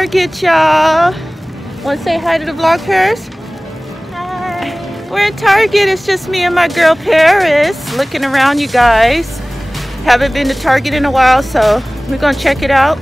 Target, y'all. Want to say hi to the vlog, Paris? Hi. We're in Target. It's just me and my girl, Paris. Looking around, you guys. Haven't been to Target in a while, so we're going to check it out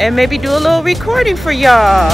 and maybe do a little recording for y'all.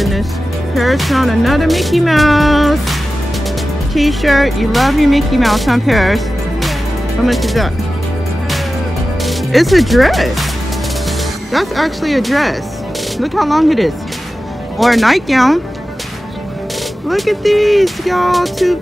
Goodness. Paris found another Mickey Mouse t-shirt. You love your Mickey Mouse, huh, Paris? How much is that? It's a dress. That's actually a dress. Look how long it is. Or a nightgown. Look at these, y'all. Two.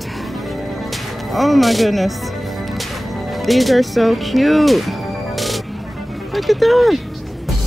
Oh my goodness. These are so cute. Look at that.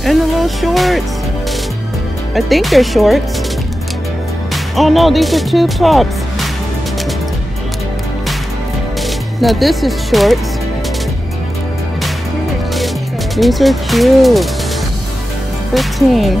And the little shorts. I think they're shorts. Oh no, these are tube tops. Now this is shorts. These are cute. 15.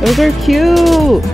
Those are cute.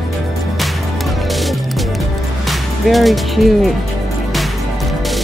Very cute.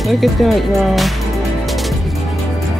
Look at that, y'all.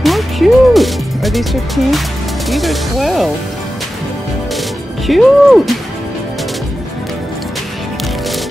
How cute. Are these 15? These are 12 cute.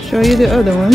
Show you the other one.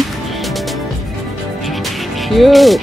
Cute.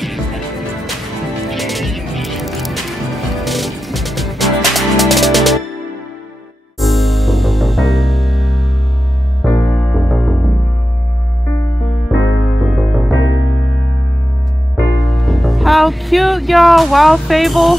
How cute, y'all. Wild Fable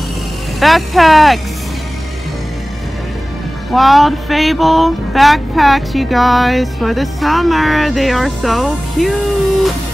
backpacks. Wild Fable backpacks, you guys, for the summer. They are so cute.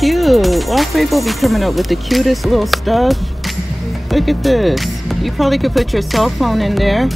Cute. Wild Fable be coming up with the cutest little stuff. Look at this. You probably could put your cell phone in there.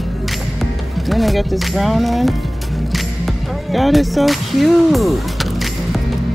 Then I got this brown one. That is so cute.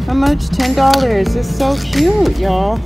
How much? $10. It's so cute, y'all.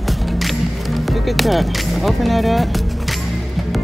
Look at that. Open that up.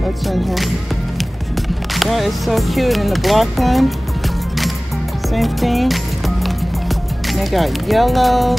What's in here? That is so cute. And the black one, same thing. They got yellow.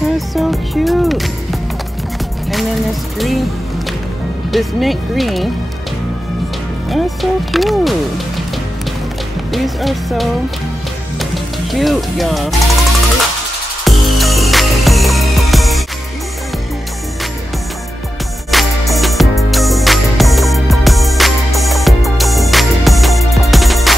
That's so cute. And then this green, this mint green. That's so cute. These are so cute, y'all.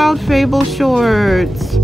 Wild Fable shorts.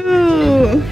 Ooh,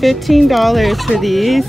$15 for these.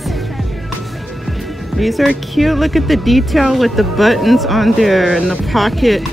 These are cute. Look at the detail with the buttons on there and the pocket.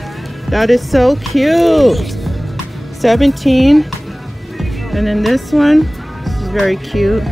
That is so cute. 17. And then this one, this is very cute.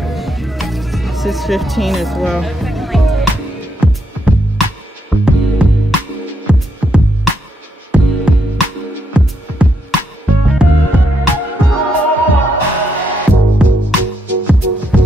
This is 15 as well.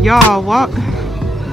Y'all, what?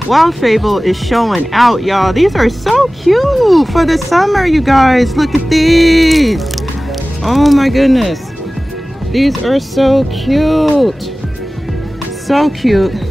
Wild Fable is showing out, y'all. These are so cute for the summer, you guys. Look at these. Oh my goodness. These are so cute. So cute.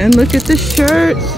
And look at the shirts.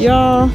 Y'all.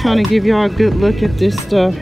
Trying to give y'all a good look at this stuff.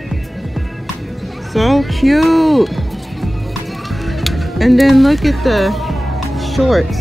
So cute. And then look at the shorts.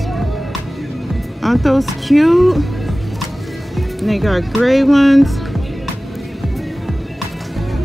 Aren't those cute? And they got gray ones.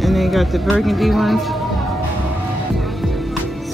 And they got the burgundy ones.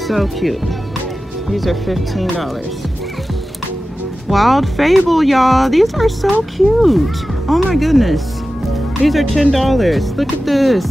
So cute. These are $15. Wild Fable, y'all. These are so cute. Oh my goodness. These are $10. Look at this.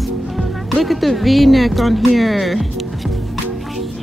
Look at the V-neck on here.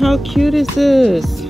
How cute is this?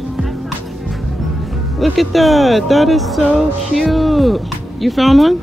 Look at that. That is so cute. You found one?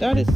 That is...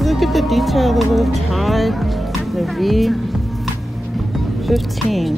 Look at the detail, the little tie, the V. 15.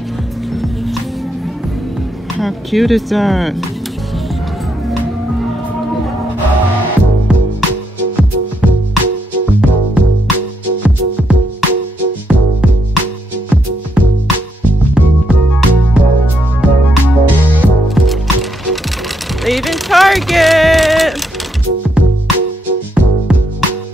How cute is that?